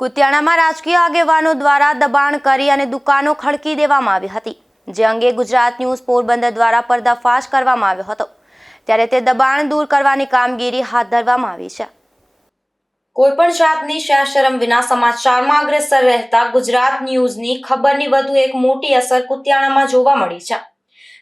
કુતિયાણામાં રાજકીય આગેવાનો દ્વારા દબાણ કરી અને દુકાનો ખડકી દેવામાં આવી હતી, જે અંગે ગુજરાત ન્યૂઝ પોરબંદર દ્વારા પર્દાફાશ કરવામાં આવ્યો હતો. ત્યારે તે દબાણ દૂર કરવાની કામગીરી હાથ ધરવામાં આવી છે. કોઈપણ જાતની શરમ વિના સમાચારમાં અગ્રેસર રહેતા ગુજરાત ન્યૂઝની ખબરની વધુ એક મોટી અસર કુતિયાણામાં જોવા મળી છે.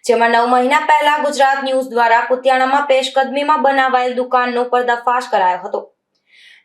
જેમાં નવ મહિના પહેલા ગુજરાત ન્યૂઝ દ્વારા કુતિયાણામાં પેશકદમીમાં બનાવાયેલ દુકાનનો પર્દાફાશ કરાયો હતો.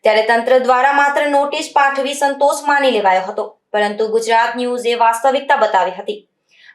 ત્યારે તંત્ર દ્વારા માત્ર નોટિસ પાઠવી સંતોષ માની લેવાયો હતો. પરંતુ ગુજરાત ન્યૂઝે વાસ્તવિકતા બતાવી હતી.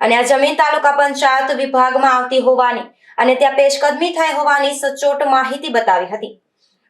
અને આ જમીન તાલુકા પંચાયત વિભાગમાં આવતી હોવાની અને ત્યાં પેશકદમી થઈ હોવાની સચોટ માહિતી બતાવી હતી.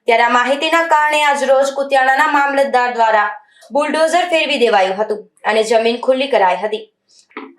ત્યારે આ માહિતીના કારણે આજરોજ કુતિયાણાના મામલતદાર દ્વારા બુલડોઝર ફેરવી દેવાયું હતું અને જમીન ખુલ્લી કરાઈ હતી.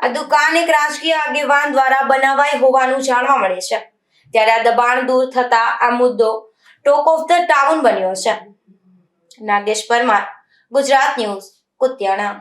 આ દુકાન એક રાજકીય આગેવાન દ્વારા બનાવાઈ હોવાનું જાણવા મળે છે. ત્યારે આ દબાણ દૂર થતા આ મુદ્દો ટોક ઓફ ધ ટાઉન બન્યો છે. નાગેશ પરમાર ગુજરાત ન્યૂઝ કુતિયાણા.